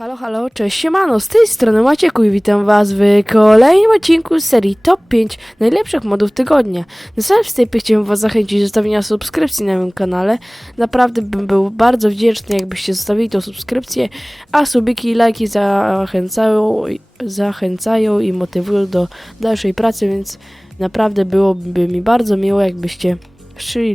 Halo, halo, cześć, siemano, z tej strony Macieku i witam was w kolejnym odcinku z serii Top 5 najlepszych modów tygodnia. Na samym wstępie chciałem was zachęcić do zostawienia subskrypcji na moim kanale. Naprawdę bym był bardzo wdzięczny, jakbyście zostawili tą subskrypcję, a subiki i lajki zachęcają, zachęcają i motywują do dalszej pracy, więc naprawdę byłoby mi bardzo miło, jakbyście szli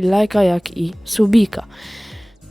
lajka, jak i subika.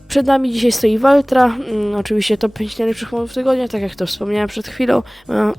Przed nami dzisiaj stoi Waltra, mm, oczywiście top 5 najlepszych modów tygodnia, tak jak to wspomniałem przed chwilą. E,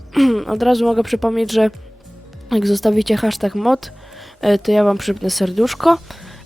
Od razu mogę przypomnieć, że jak zostawicie hashtag mod, e, to ja wam przypnę serduszko.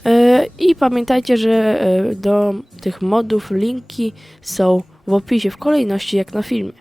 E, I pamiętajcie, że do tych modów linki są w opisie w kolejności jak na filmie.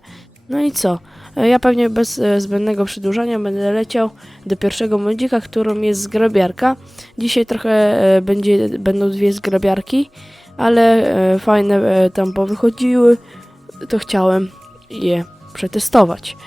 No i co? E, Ja pewnie bez e, zbędnego przedłużania będę leciał do pierwszego modzika, którą jest zgrabiarka. Dzisiaj trochę e, będzie, będą dwie zgrabiarki ale fajne tam powychodziły, to chciałem je przetestować.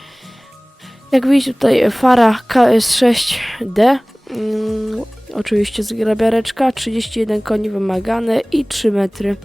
Jak widzicie tutaj fara KS6D, mm, oczywiście zgrabiareczka, 31 koni wymagane i 3 metry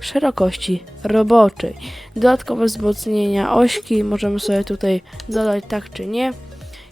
szerokości roboczej. Dodatkowe wzmocnienia ośki możemy sobie tutaj dodać tak czy nie.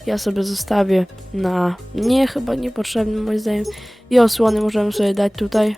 Ja sobie zostawię na nie, chyba niepotrzebny moim zdaniem. I osłony możemy sobie dać tutaj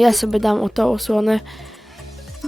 ja sobie dam o tą osłonę.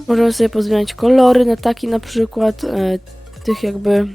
Możemy sobie pozmieniać kolory na taki na przykład e, tych jakby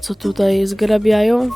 co tutaj zgrabiają.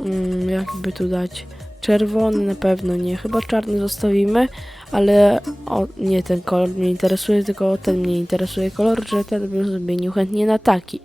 Mm, jakby tu dać czerwony na pewno nie, chyba czarny zostawimy, ale o, nie ten kolor mnie interesuje, tylko ten mnie interesuje kolor, że ten bym zmienił chętnie na taki.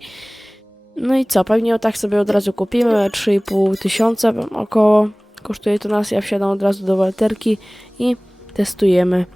No i co, pewnie tak sobie od razu kupimy, 3,5 tysiąca około. Kosztuje to nas, ja wsiadam od razu do walterki i testujemy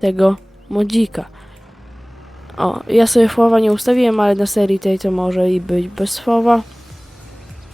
tego modzika. O, ja sobie słowa nie ustawiłem, ale na serii tej to może i być bez słowa.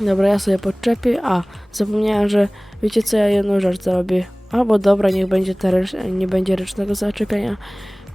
Dobra, ja sobie podczepię. A, zapomniałem, że wiecie co, ja jedną rzecz zrobię. Albo dobra, niech będzie ta nie będzie ręcznego zaczepiania.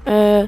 E,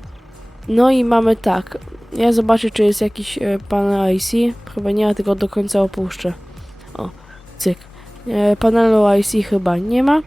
no i mamy tak. Ja zobaczę, czy jest jakiś e, panel IC. Chyba nie, ma, tylko do końca opuszczę. O, cyk. E, panelu IC chyba nie ma.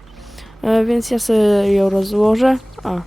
E, więc ja sobie ją rozłożę. A.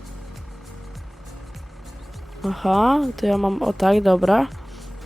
Aha, to ja mam o tak, dobra.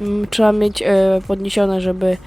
Mm, Trzeba mieć e, podniesione, żeby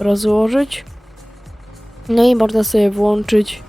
rozłożyć. No i można sobie włączyć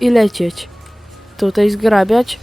i lecieć. Tutaj zgrabiać.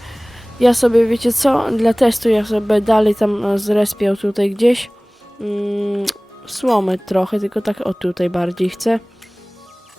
Ja sobie, wiecie co, dla testu ja sobie dalej tam zrespiał tutaj gdzieś. Mm, słomy trochę, tylko tak o tutaj bardziej chcę.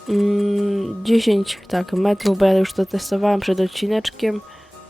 Mm, 10 tak metrów, bo ja już to testowałem przed odcineczkiem.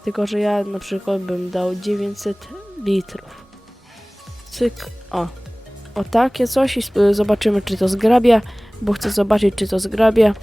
Tylko, że ja na przykład bym dał 900 litrów. Cyk, o. O takie coś i zobaczymy, czy to zgrabia, bo chcę zobaczyć, czy to zgrabia.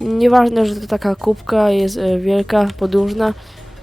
Nieważne, że to taka kubka jest e, wielka, podłużna,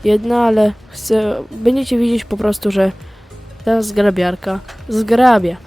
jedna, ale chcę, będziecie widzieć po prostu, że ta zgrabiarka zgrabia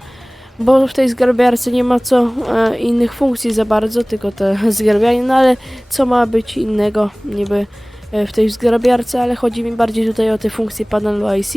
bo w tej zgrabiarce nie ma co e, innych funkcji za bardzo, tylko te zgrabianie, no ale co ma być innego niby e, w tej zgrabiarce, ale chodzi mi bardziej tutaj o te funkcje panelu IC,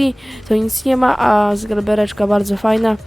to nic nie ma, a zgrabiareczka bardzo fajna,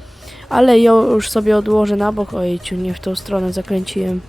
ale ją już sobie odłożę na bok, ojciu, nie w tą stronę zakręciłem,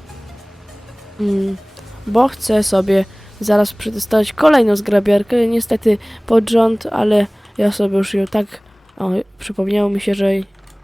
mm, bo chcę sobie zaraz przetestować kolejną zgrabiarkę, niestety pod rząd, ale ja sobie już ją tak, o, przypomniało mi się, że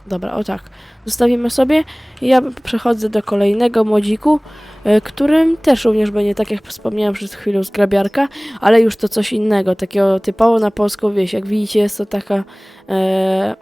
Dobra, o tak. Zostawimy sobie. I ja przechodzę do kolejnego modziku, e, którym też również będzie, tak jak wspomniałem przed chwilą, zgrabiarka, ale już to coś innego, takiego typowo na polską wieś. Jak widzicie, jest to taka e,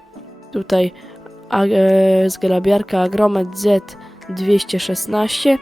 tutaj zgrabiarka Agromet Z216.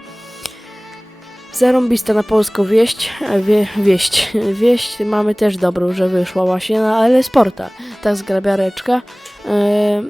Zarąbista na polską wieść, e, wie, wieść, wieść mamy też dobrą, że wyszła właśnie na ale sporta, ta zgrabiareczka. E,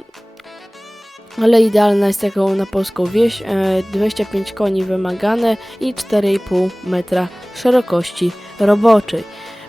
ale idealna jest taką na polską wieś, e, 25 koni wymagane i 4,5 metra szerokości roboczej.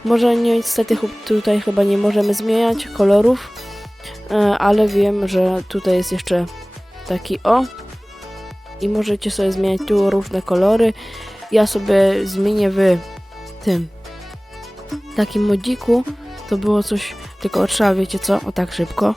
Może niestety tutaj chyba nie możemy zmieniać kolorów, e, ale wiem, że tutaj jest jeszcze taki o i możecie sobie zmieniać tu różne kolory. Ja sobie zmienię w tym takim modziku. To było coś, tylko trzeba wiecie co, o tak szybko.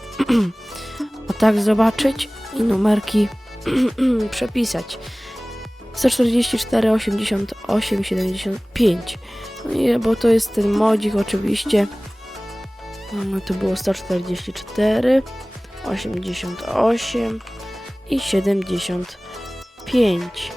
o tak zobaczyć i numerki przepisać. 144, 88, 75. No i, bo to jest ten modzik oczywiście. No, to było 144, 88 i 75.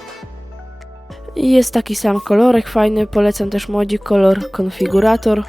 I jest taki sam kolorek fajny, polecam też modzik kolor konfigurator,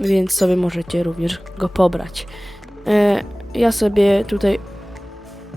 więc sobie możecie również go pobrać. E, ja sobie tutaj,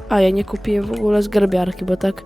a ja nie kupiłem w ogóle zgrabiarki, bo tak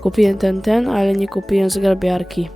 kupiłem ten, ten, ale nie kupiłem zgrabiarki.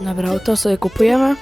Dobra, to sobie kupujemy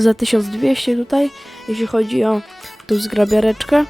za 1200 tutaj, jeśli chodzi o tą zgrabiareczkę.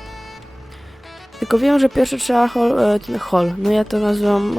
Tylko wiem, że pierwszy trzeba hol, e, ten hol, no ja to nazywam,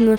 no,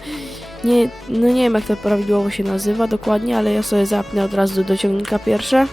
nie, no nie wiem jak to prawidłowo się nazywa dokładnie, ale ja sobie zapnę od razu do ciągnika pierwsze.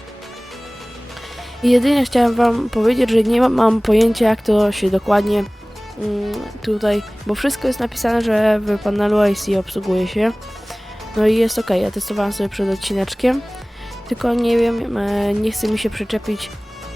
I jedynie chciałem wam powiedzieć, że nie mam, pojęcia jak to się dokładnie mm, tutaj, bo wszystko jest napisane, że w panelu IC obsługuje się. No i jest ok, ja testowałam sobie przed odcineczkiem, tylko nie wiem, e, nie chce mi się przyczepić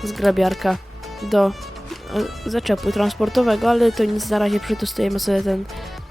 zgrabiarka do e, zaczepu transportowego, ale to nic na razie przetestujemy sobie ten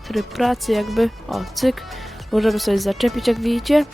tryb pracy jakby, o cyk, możemy sobie zaczepić jak widzicie.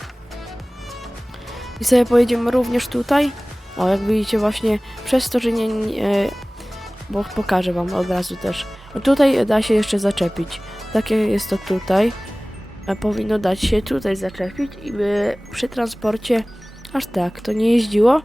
I sobie pojedziemy również tutaj, o jak widzicie właśnie przez to, że nie, e, bo pokażę wam od razu też, o tutaj da się jeszcze zaczepić, takie jest to tutaj, a powinno dać się tutaj zaczepić i by przy transporcie aż tak to nie jeździło.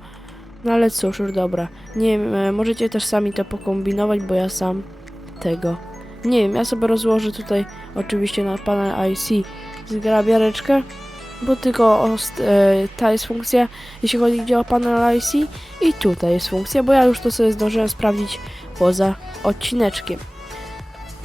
No ale cóż, już dobra. Nie wiem, e, możecie też sami to pokombinować, bo ja sam tego nie wiem. Ja sobie rozłożę tutaj oczywiście na panel IC zgrabiareczkę, bo tylko e, ta jest funkcja, jeśli chodzi o panel IC i tutaj jest funkcja, bo ja już to sobie zdążyłem sprawdzić poza odcineczkiem.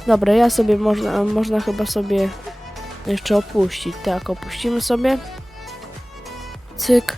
Dobra, ja sobie można, można chyba sobie jeszcze opuścić. Tak, opuścimy sobie. Cyk.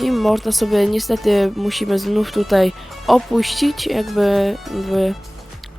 I można sobie, niestety musimy znów tutaj opuścić jakby w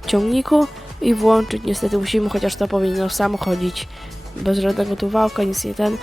ciągniku i włączyć. Niestety musimy, chociaż to powinno samo chodzić bez żadnego tu wałka, nic nie ten.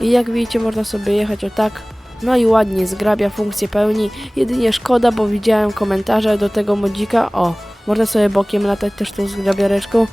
I jak widzicie, można sobie jechać o tak. No i ładnie zgrabia funkcję pełni. Jedynie szkoda, bo widziałem komentarze do tego modzika. O, można sobie bokiem latać też tą zgrabiareczką.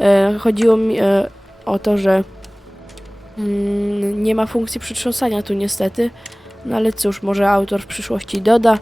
E, chodziło mi e, o to, że mm, nie ma funkcji przytrząsania tu niestety. No ale cóż, może autor w przyszłości doda,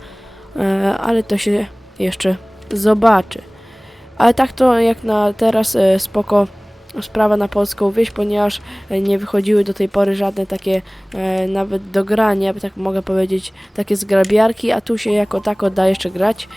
e, ale to się jeszcze zobaczy. Ale tak to jak na teraz e, spoko sprawa na polską wieś, ponieważ e, nie wychodziły do tej pory żadne takie nawet do grania, tak mogę powiedzieć, takie zgrabiarki, a tu się jako tako da jeszcze grać.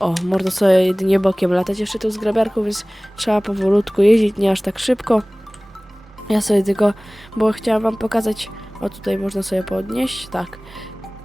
O, można sobie jedynie bokiem latać jeszcze tą zgrabiarką, więc trzeba powolutku jeździć, nie aż tak szybko. Ja sobie tylko, bo chciałam wam pokazać, o tutaj można sobie podnieść, tak.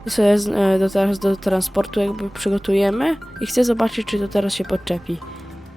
Sobie z- e, do, teraz do transportu jakby przygotujemy i chcę zobaczyć, czy to teraz się podczepi.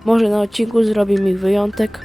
Może na odcinku zrobi mi wyjątek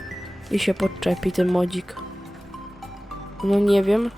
i się podczepi ten modzik. No nie wiem,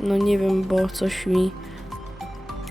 no nie wiem, bo coś mi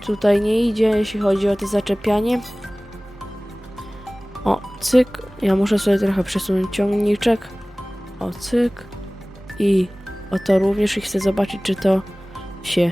tutaj nie idzie, jeśli chodzi o to zaczepianie. O, cyk. Ja muszę sobie trochę przesunąć ciągniczek. O, cyk. I o to również i chcę zobaczyć, czy to się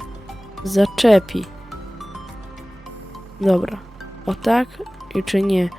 zaczepi. Dobra. O tak? I czy nie?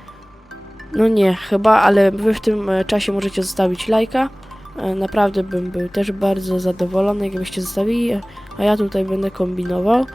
No nie, chyba, ale wy w tym e, czasie możecie zostawić lajka. E, Naprawdę bym był też bardzo zadowolony, jakbyście zostawili, e, a ja tutaj będę kombinował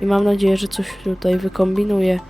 i mam nadzieję, że coś tutaj wykombinuję.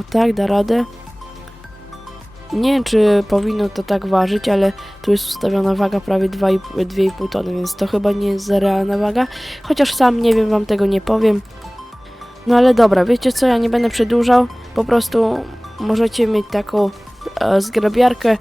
O tak, da radę. Nie wiem, czy powinno to tak ważyć, ale tu jest ustawiona waga prawie 2,5 2,5 tony, więc to chyba nie jest realna waga. Chociaż sam nie wiem, wam tego nie powiem. No ale dobra, wiecie co, ja nie będę przedłużał. Po prostu możecie mieć taką e, zgrabiarkę.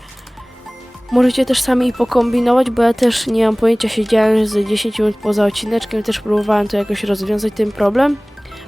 Możecie też sami pokombinować, bo ja też nie mam pojęcia, siedziałem z 10 minut poza odcineczkiem, też próbowałem to jakoś rozwiązać ten problem.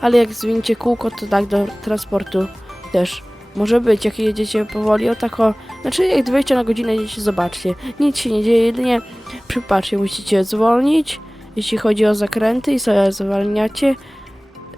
Ale jak zwiniecie kółko, to tak do transportu też może być, jak jedziecie powoli, o tak o, znaczy jak 20 na godzinę jedziecie, zobaczcie, nic się nie dzieje, jedynie przypatrzcie, musicie zwolnić, jeśli chodzi o zakręty i sobie zwalniacie,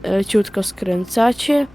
leciutko skręcacie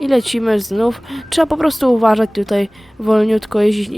i lecimy znów. Trzeba po prostu uważać tutaj, wolniutko jeździć,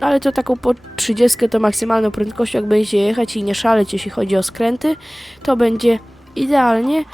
ale to taką po 30 to maksymalną prędkością, jak będziecie jechać i nie szaleć, jeśli chodzi o skręty, to będzie idealnie.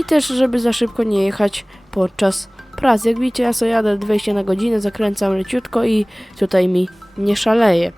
I też, żeby za szybko nie jechać podczas pracy. Jak widzicie, ja sobie jadę 20 na godzinę, zakręcam leciutko i tutaj mi nie szaleje.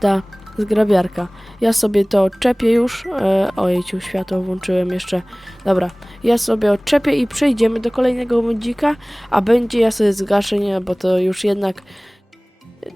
Ta zgrabiarka. Ja sobie to odczepię już. E, ojejciu, światło włączyłem jeszcze. Dobra, ja sobie odczepię i przejdziemy do kolejnego modzika, a będzie ja sobie zgaszę, nie, bo to już jednak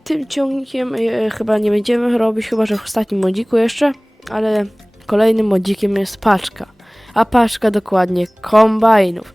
tym ciągnikiem e, chyba nie będziemy robić, chyba że w ostatnim modziku jeszcze, ale kolejnym modzikiem jest paczka. A paczka dokładnie kombajnów.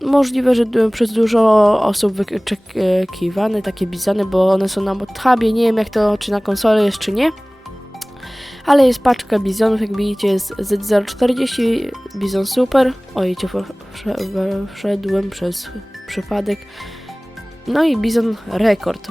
Możliwe, że przez dużo osób wyczekiwane takie bizony, bo one są na motabie, nie wiem jak to, czy na konsolę jest, czy nie. Ale jest paczka bizonów, jak widzicie jest Z040, bizon super. Ojcie, wszedłem przez przypadek. No i bizon rekord.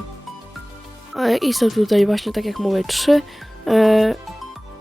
E, I są tutaj właśnie, tak jak mówię, trzy. E,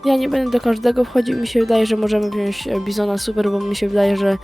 Ja nie będę do każdego wchodził. Mi się wydaje, że możemy wziąć Bizona Super, bo mi się wydaje, że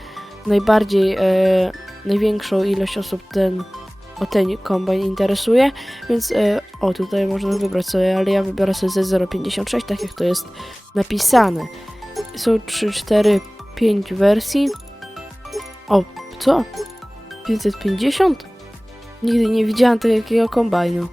najbardziej, e, największą ilość osób ten, o ten kombajn interesuje. Więc e, o, tutaj można wybrać sobie, ale ja wybiorę sobie Z056, tak jak to jest napisane. Są 3, 4, 5 wersji. O, co? 550? Nigdy nie widziałam takiego kombajnu.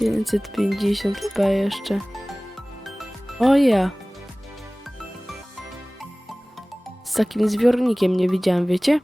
550p jeszcze. O ja. Z takim zbiornikiem nie widziałam, wiecie?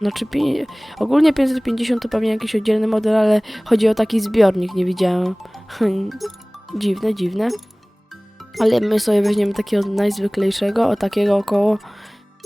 Znaczy, pi- ogólnie 550 to pewnie jakiś oddzielny model, ale chodzi o taki zbiornik, nie widziałam. dziwne, dziwne. Ale my sobie weźmiemy takiego najzwyklejszego, o takiego około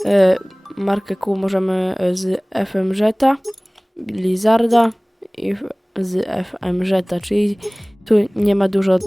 e, markę Q możemy e, z FMZ, Lizarda i z FMZ, czyli tu nie ma dużo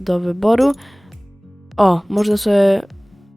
do wyboru. O, można sobie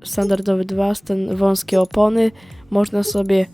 standardowy 2, stan, wąskie opony, można sobie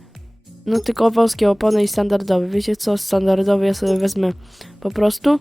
no tylko wąskie opony i standardowy. Wiecie co? Standardowy ja sobie wezmę po prostu.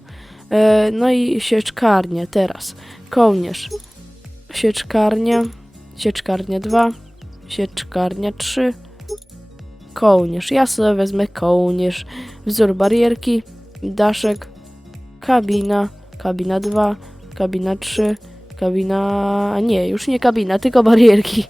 E, no i sieczkarnia teraz. Kołnierz. Sieczkarnia. Sieczkarnia 2. Sieczkarnia 3. Kołnierz. Ja sobie wezmę kołnierz. Wzór barierki. Daszek. Kabina. Kabina 2. Kabina 3. Kabina... Nie, już nie kabina, tylko barierki.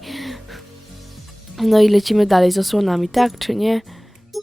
No i lecimy dalej z osłonami, tak czy nie?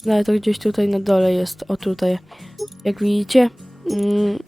No ale to gdzieś tutaj na dole jest, o tutaj, jak widzicie. Mm,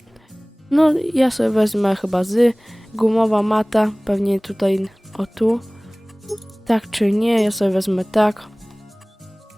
no ja sobie wezmę chyba z gumowa mata, pewnie tutaj, o tu. Tak czy nie, ja sobie wezmę tak.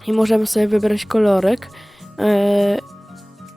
I możemy sobie wybrać kolorek. Eee,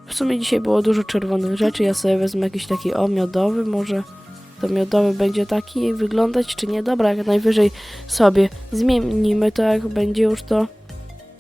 w sumie dzisiaj było dużo czerwonych rzeczy, ja sobie wezmę jakiś taki o może to miodowy będzie taki wyglądać, czy nie? Dobra, jak najwyżej sobie zmienimy to, jak będzie już to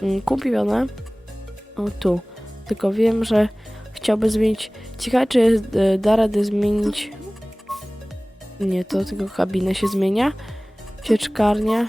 mm, kupione. O tu. Tylko wiem, że chciałby zmienić. Ciekawe, czy e, da radę zmienić. Nie, to tylko kabinę się zmienia. Sieczkarnia.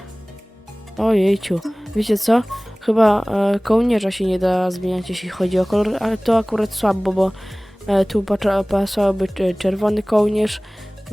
Ojejciu. Wiecie co? Chyba e, kołnierza się nie da zmieniać, jeśli chodzi o kolor, ale to akurat słabo, bo e, tu pasowałoby e, czerwony kołnierz,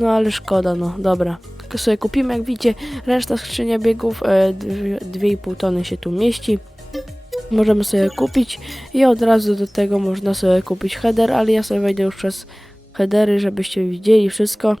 no ale szkoda, no dobra. Tylko sobie kupimy, jak widzicie, reszta skrzynia biegów, e, dwie- 2,5 tony się tu mieści. Możemy sobie kupić i od razu do tego można sobie kupić header, ale ja sobie wejdę już przez headery, żebyście widzieli wszystko.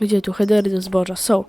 Gdzie tu headery do zboża są.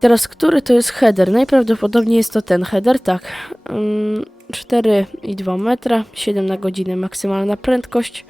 Teraz, który to jest header? Najprawdopodobniej jest to ten header, tak. Ym, 4,2 metra, 7 na godzinę maksymalna prędkość.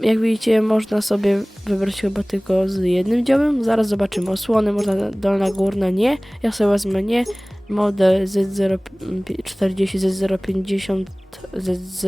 Jak widzicie, można sobie wybrać chyba tylko z jednym działem. Zaraz zobaczymy. Osłony można dolna, górna, nie. Ja sobie wezmę nie. Model Z040, Z050, ZZ...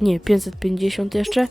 nie, 550 jeszcze.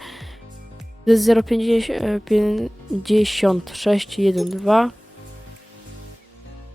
Z05612.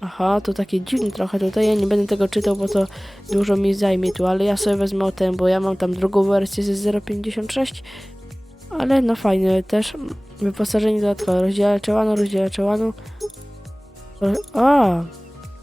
Aha, to takie dziwne trochę tutaj. Ja nie będę tego czytał, bo to dużo mi zajmie tu, ale ja sobie wezmę o ten, bo ja mam tam drugą wersję z 056. Ale no fajne też. Wyposażenie dodatkowe. Rozdzielacz łanu, rozdzielacz łanu. A,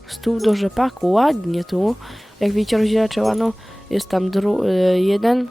stół do rzepaku, ładnie tu. Jak widzicie, rozdzielacz łanu jest tam y, jeden,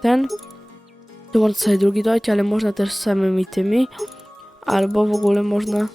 ten. Tu można sobie drugi dodać, ale można też samymi tymi. Albo w ogóle można,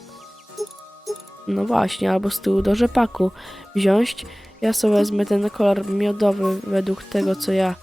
no właśnie, albo tyłu do rzepaku wziąć. Ja sobie wezmę ten kolor miodowy według tego, co ja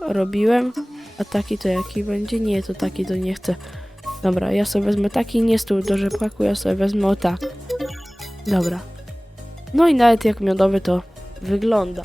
robiłem. A taki to jaki będzie? Nie, to taki to nie chcę. Dobra, ja sobie wezmę taki, nie stół do rzepaku, ja sobie wezmę o tak. Dobra. No i nawet jak miodowy to wygląda.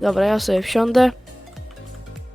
Dobra, ja sobie wsiądę.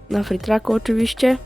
Na free tracku oczywiście.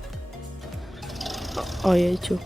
O, ojejciu.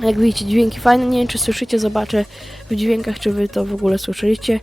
Jak widzicie, dźwięki fajne. Nie wiem, czy słyszycie, zobaczę w dźwiękach, czy wy to w ogóle słyszeliście.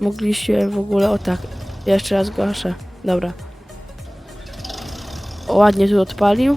Mogliście w ogóle, o tak, jeszcze raz gaszę. Dobra. Ładnie tu odpalił.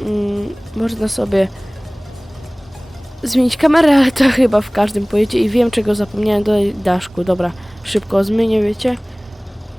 Mm, można sobie zmienić kamerę, ale to chyba w każdym pojedzie i wiem, czego zapomniałem do daszku. Dobra, szybko zmienię, wiecie?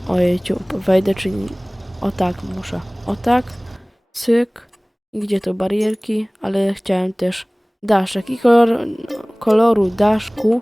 Ojejciu, wejdę, czy... O tak, muszę. O tak. Cyk. Gdzie to barierki? Ale chciałem też daszek. I kolor, koloru daszku...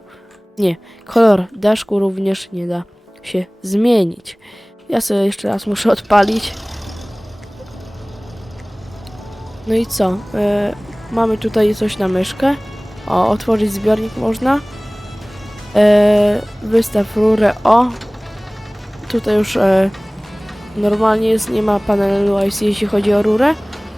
Nie, kolor daszku również nie da się zmienić. Ja sobie jeszcze raz muszę odpalić. No i co? E, mamy tutaj coś na myszkę. O, otworzyć zbiornik można. E, wystaw rurę O. Tutaj już e, normalnie jest, nie ma panelu IC jeśli chodzi o rurę.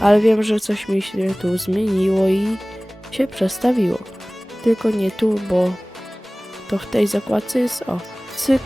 Ale wiem, że coś mi się tu zmieniło i się przestawiło. Tylko nie tu, bo to w tej zakładce jest o, cyk.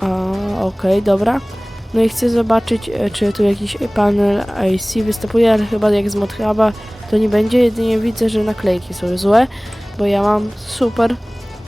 A, okej, dobra. No i chcę zobaczyć, e, czy tu jakiś panel IC występuje, ale chyba jak z ModHuba to nie będzie. Jedynie widzę, że naklejki są złe, bo ja mam super,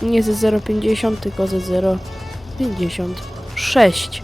nie ze 0,50, tylko ze 0,56.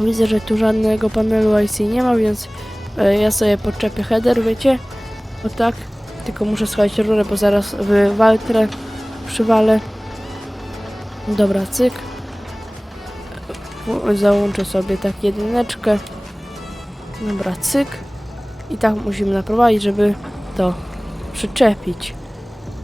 Widzę, że tu żadnego panelu IC nie ma, więc e, ja sobie podczepię header, wiecie? O tak. Tylko muszę schować rurę, bo zaraz w waltrę przywalę. Dobra, cyk. Załączę sobie tak jedyneczkę. Dobra, cyk. I tak musimy naprowadzić, żeby to przyczepić.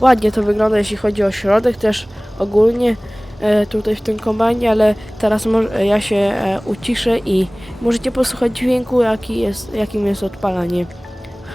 Ładnie to wygląda, jeśli chodzi o środek, też ogólnie e, tutaj w tym kombajnie, ale teraz e, ja się e, uciszę i możecie posłuchać dźwięku, jaki jest, jakim jest odpalanie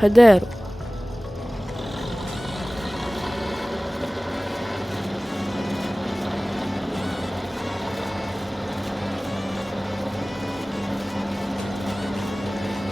headeru.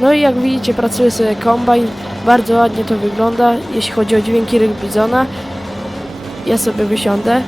No i jak widzicie, pracuje sobie kombajn. Bardzo ładnie to wygląda, jeśli chodzi o dźwięki ryk bizona. Ja sobie wysiądę,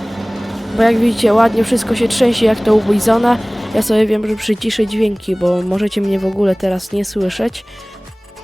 bo jak widzicie, ładnie wszystko się trzęsie jak to u bizona. Ja sobie wiem, że przyciszę dźwięki, bo możecie mnie w ogóle teraz nie słyszeć.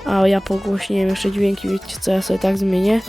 A ja pogłośniłem jeszcze dźwięki, wiecie co, ja sobie tak zmienię.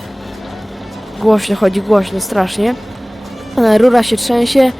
Głośno chodzi, głośno, strasznie. Rura się trzęsie,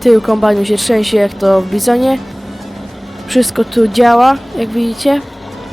tył kombajnu się trzęsie jak to w bizonie. Wszystko tu działa, jak widzicie.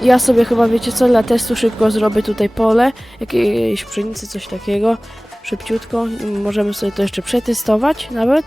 Ja sobie chyba, wiecie co, dla testu szybko zrobię tutaj pole, jakiejś pszenicy, coś takiego, szybciutko. Możemy sobie to jeszcze przetestować nawet.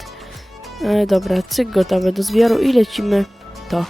E, dobra, cyk gotowe do zbioru i lecimy to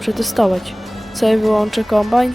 przetestować. Sobie wyłączę kombajn.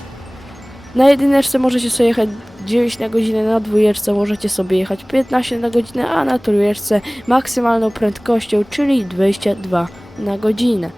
Na jedyneczce możecie sobie jechać 9 na godzinę, na dwójeczce możecie sobie jechać 15 na godzinę, a na trójeczce maksymalną prędkością, czyli 22 na godzinę.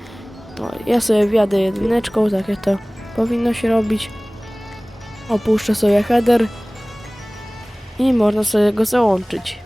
No, ja sobie wjadę jedyneczką, tak jak to powinno się robić. Opuszczę sobie header i można sobie go załączyć.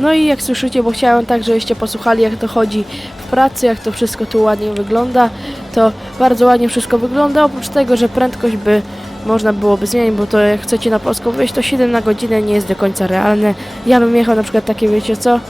No i jak słyszycie, bo chciałem tak, żebyście posłuchali jak to chodzi w pracy, jak to wszystko tu ładnie wygląda, to bardzo ładnie wszystko wygląda, oprócz tego, że prędkość by można byłoby zmienić, bo to jak chcecie na polską wyjść, to 7 na godzinę nie jest do końca realne. Ja bym jechał na przykład takie, wiecie co,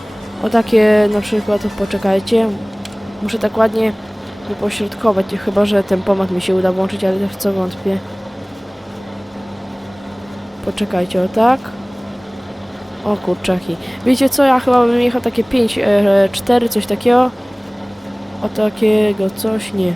o takie na przykład, poczekajcie, muszę tak ładnie wypośrodkować, chyba, że ten pomad mi się uda włączyć, ale w co wątpię. Poczekajcie, o tak. O kurczaki. Wiecie co, ja chyba bym jechał takie 5, e, 4, coś takiego. O takiego coś, nie.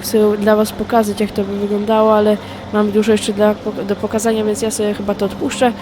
Chcę dla was pokazać jak to by wyglądało, ale mam dużo jeszcze dla, do pokazania, więc ja sobie chyba to odpuszczę.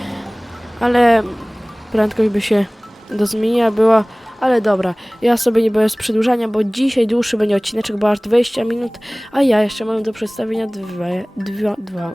Ale prędkość by się do zmienienia była. Ale dobra, ja sobie nie bez przedłużania, bo dzisiaj dłuższy będzie odcineczek, bo aż 20 minut, a ja jeszcze mam do przedstawienia dwie, dwa, dwa,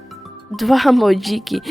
dwa modziki.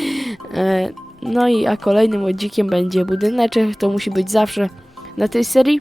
E, no i a kolejnym modzikiem będzie budyneczek, to musi być zawsze na tej serii.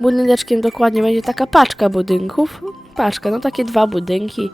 Budyneczkiem dokładnie będzie taka paczka budynków. Paczka, no takie dwa budynki,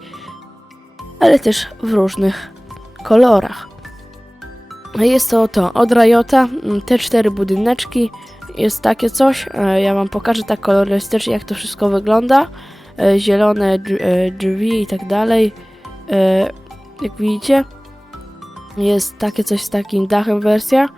ale też w różnych kolorach. Jest to to od Riota, mm, te cztery budyneczki, jest takie coś, e, ja wam pokażę tak kolorystycznie jak to wszystko wygląda, E, zielone e, drzwi i tak dalej, jak widzicie, jest takie coś z takim dachem wersja,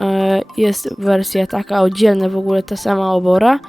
E, jest wersja taka oddzielna w ogóle ta sama obora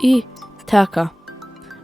i taka.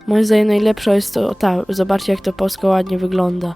Moim zdaniem najlepsza jest to ta, zobaczcie jak to polsko ładnie wygląda.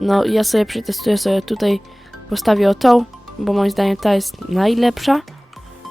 No ja sobie przetestuję sobie tutaj, postawię o tą, bo moim zdaniem ta jest najlepsza.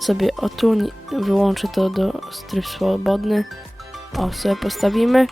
Sobie o tu wyłączę to do tryb swobodny. O, sobie postawimy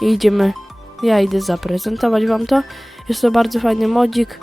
i idziemy. Ja idę zaprezentować wam to. Jest to bardzo fajny modzik.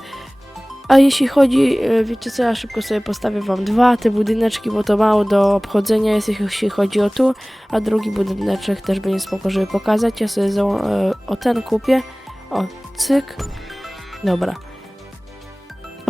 A jeśli chodzi, e, wiecie co, ja szybko sobie postawię wam dwa te budyneczki, bo to mało do obchodzenia jest, jeśli chodzi o tu, a drugi budyneczek też będzie spoko, żeby pokazać. Ja sobie e, o ten kupię. O, cyk. Dobra.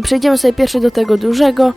Przejdziemy sobie pierwszy do tego dużego.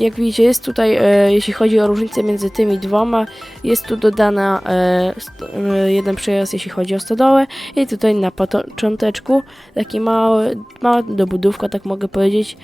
Jak widzicie, jest tutaj, e, jeśli chodzi o różnicę między tymi dwoma, jest tu dodana e, e, jeden przejazd, jeśli chodzi o stodołę i tutaj na począteczku taki mały, mała dobudówka, tak mogę powiedzieć.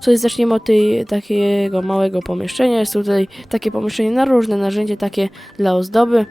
Co zaczniemy od tej, takiego małego pomieszczenia. Jest tutaj takie pomieszczenie na różne narzędzia, takie dla ozdoby.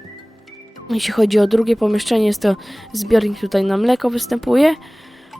Jeśli chodzi o drugie pomieszczenie, jest to zbiornik tutaj na mleko występuje.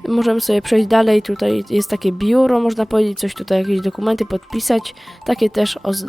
Możemy sobie przejść dalej, tutaj jest takie biuro, można powiedzieć, coś tutaj, jakieś dokumenty podpisać. Takie też oz-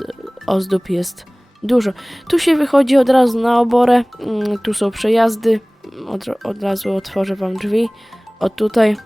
ozdób jest dużo. Tu się wychodzi od razu na oborę, mm, tu są przejazdy, od, od razu otworzę Wam drzwi. O tutaj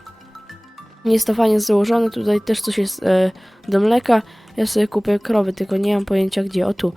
jest to fajnie założone, tutaj też coś jest e, do mleka. Ja sobie kupię krowy, tylko nie mam pojęcia gdzie. O tu.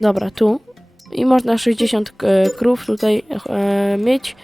Dobra, tu. I można 60 e, krów tutaj e, mieć.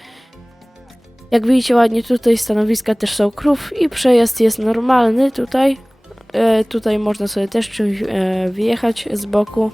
Jak widzicie ładnie tutaj stanowiska też są krów i przejazd jest normalny tutaj. E, tutaj można sobie też e, wjechać z boku.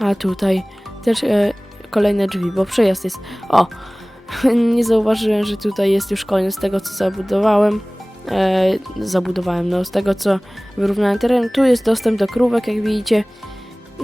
A tutaj też e, kolejne drzwi, bo przejazd jest... O! Nie zauważyłem, że tutaj jest już koniec tego, co zabudowałem. E, zabudowałem, no z tego, co wyrównałem teren. Tu jest dostęp do krówek, jak widzicie.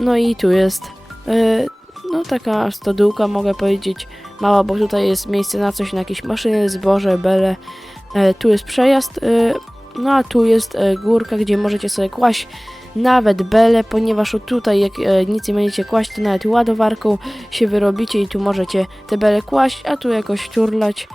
No i tu jest... E, no taka stodółka, mogę powiedzieć, mała, bo tutaj jest miejsce na coś, na jakieś maszyny, zboże, bele. E, tu jest przejazd, e, no a tu jest e, górka, gdzie możecie sobie kłaść nawet bele, ponieważ tutaj jak e, nic nie będziecie kłaść, to nawet ładowarką się wyrobicie i tu możecie te bele kłaść, a tu jakoś turlać,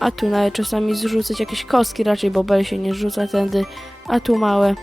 a tu nawet czasami zrzucać jakieś kostki raczej, bo bele się nie rzuca tędy, a tu małe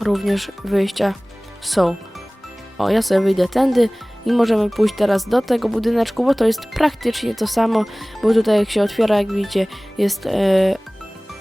również wyjścia są. O, ja sobie wyjdę tędy, i możemy pójść teraz do tego budyneczku, bo to jest praktycznie to samo, bo tutaj jak się otwiera, jak widzicie, jest e,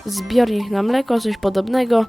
zbiornik na mleko, coś podobnego. E,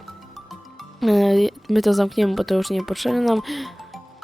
my to zamkniemy, bo to już nie potrzebne nam.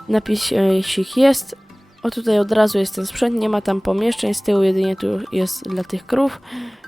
Napis e, jeśli jest. O tutaj od razu jest ten sprzęt, nie ma tam pomieszczeń, z tyłu jedynie tu jest dla tych krów.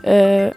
E,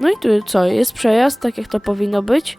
no i tu co, jest przejazd, tak jak to powinno być.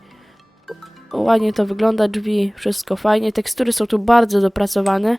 Ładnie to wygląda, drzwi, wszystko fajnie. Tekstury są tu bardzo dopracowane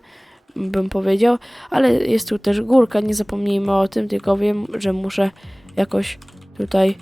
bym powiedział, ale jest tu też górka, nie zapomnijmy o tym, tylko wiem, że muszę jakoś tutaj,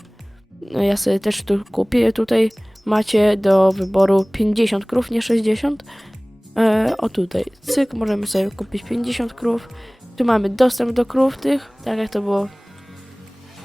no ja sobie też tu kupię, tutaj macie do wyboru 50 krów, nie 60, e, o tutaj, cyk, możemy sobie kupić 50 krów, tu mamy dostęp do krów tych, tak jak to było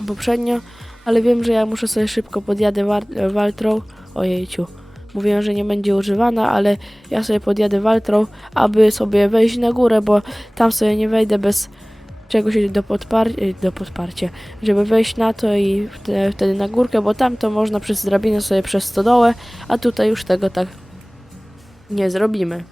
poprzednio, ale wiem, że ja muszę sobie szybko podjadę Waltrą, ojejciu, mówiłem, że nie będzie używana, ale ja sobie podjadę Waltrą, aby sobie wejść na górę, bo tam sobie nie wejdę bez czegoś do, podpar- do podparcia, żeby wejść na to i wte- wtedy na górkę, bo tam to można przez drabinę sobie przez stodołę, a tutaj już tego tak nie zrobimy.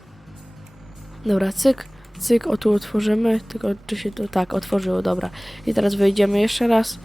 Dobra, cyk, cyk, o tu otworzymy, tylko czy się to tak otworzyło, dobra. I teraz wejdziemy jeszcze raz.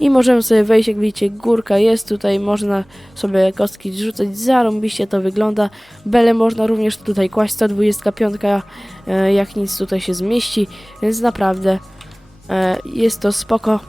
I możemy sobie wejść, jak widzicie, górka jest tutaj, można sobie kostki zrzucać, zarąbiście to wygląda. Bele można również tutaj kłaść, 125, e, jak nic tutaj się zmieści, więc naprawdę e, jest to spoko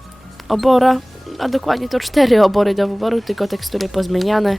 obora, a dokładnie to cztery obory do wyboru, tylko tekstury pozmieniane,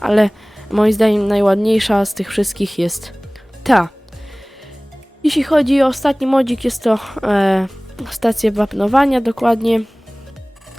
ale moim zdaniem najładniejsza z tych wszystkich jest ta. Jeśli chodzi o ostatni modzik, jest to e, stacja wapnowania dokładnie.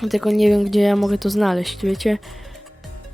Tylko nie wiem, gdzie ja mogę to znaleźć, wiecie?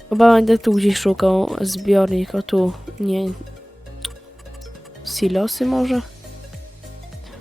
Chyba będę tu gdzieś szukał zbiornik, o tu, nie... Silosy może?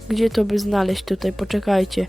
Gdzie to by znaleźć tutaj? Poczekajcie.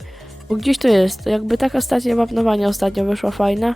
Bo gdzieś to jest. Jakby taka stacja wapnowania ostatnio wyszła fajna.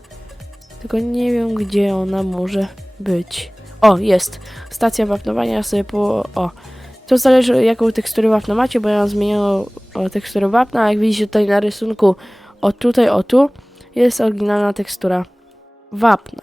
Tylko nie wiem, gdzie ona może być. O, jest. Stacja wapnowania, ja sobie po... O. To zależy, jaką teksturę wapna macie, bo ja mam zmienioną teksturę wapna, jak widzicie tutaj na rysunku, o tutaj, o tu, jest oryginalna tekstura wapna.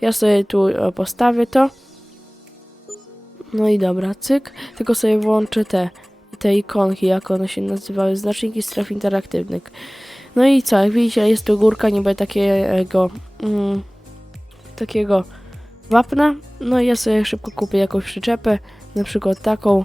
Ja sobie tu e, postawię to. No i dobra, cyk. Tylko sobie włączę te, te ikonki, jak one się nazywały, znaczniki stref interaktywnych. No i co, jak widzicie, jest tu górka niby takiego, mm, takiego wapna. No i ja sobie szybko kupię jakąś przyczepę, na przykład taką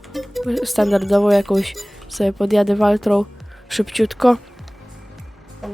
standardową jakąś sobie podjadę waltrą szybciutko,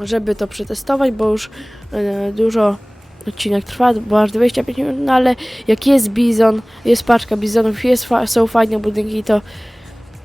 żeby to przetestować, bo już e, dużo odcinek trwa, bo aż 25 minut, no ale jak jest bizon, jest paczka bizonów, jest fa- są fajne budynki, to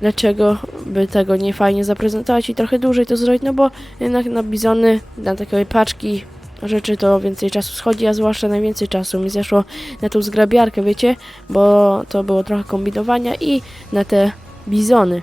dlaczego by tego nie fajnie zaprezentować i trochę dłużej to zrobić, no bo jednak na bizony, na takie paczki rzeczy to więcej czasu schodzi, a zwłaszcza najwięcej czasu mi zeszło na tą zgrabiarkę, wiecie, bo to było trochę kombinowania i na te bizony.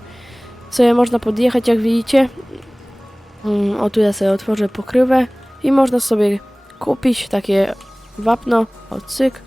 Sobie można podjechać, jak widzicie. Mm, O, tu ja sobie otworzę pokrywę i można sobie kupić takie wapno, o cyk.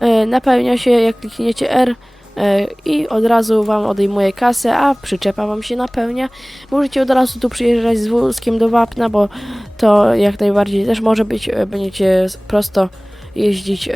E, napełnia się, jak klikniecie R e, i od razu Wam odejmuje kasę, a przyczepa Wam się napełnia. Możecie od razu tu przyjeżdżać z wózkiem do wapna, bo to jak najbardziej też może być, e, będziecie prosto jeździć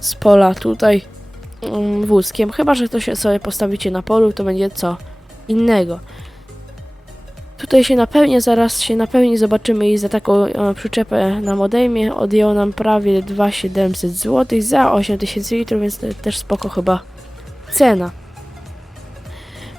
z pola tutaj mm, wózkiem, chyba że to się sobie postawicie na polu, to będzie co innego. Tutaj się napełnia, zaraz się napełni, zobaczymy i za taką e, przyczepę nam odejmie. Odjęło nam prawie 2700 zł za 8000 litrów, więc to też spoko chyba cena.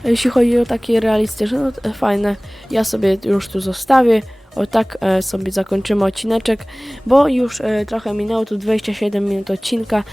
Jeśli chodzi o takie realistyczne, no fajne, ja sobie już tu zostawię. O tak e, sobie zakończymy odcineczek, bo już e, trochę minęło tu 27 minut odcinka,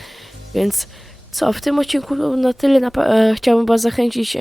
więc co, w tym odcinku na tyle napa- e, chciałbym Was zachęcić e,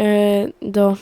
do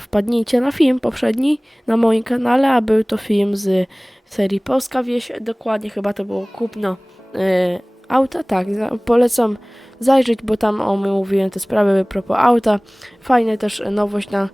wpadnijcie na film poprzedni na moim kanale, a był to film z serii Polska Wieś, dokładnie chyba to było kupno e, auta, tak, polecam zajrzeć, bo tam omówiłem te sprawy propos auta, fajna też nowość na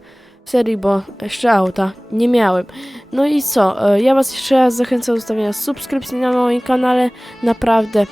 serii, bo jeszcze auta nie miałem. No i co, e, ja Was jeszcze raz zachęcam do zostawienia subskrypcji na moim kanale, naprawdę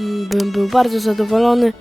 mm, bym był bardzo zadowolony,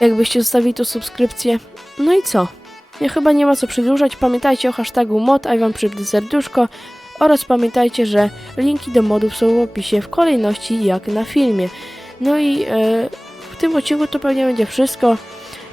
jakbyście zostawili tu subskrypcję. No i co? Ja chyba nie ma co przedłużać. Pamiętajcie o hashtagu mod, a wam przypnę serduszko. Oraz pamiętajcie, że linki do modów są w opisie w kolejności jak na filmie. No i e, w tym odcinku to pewnie będzie wszystko.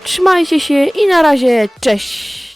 Trzymajcie się i na razie, cześć!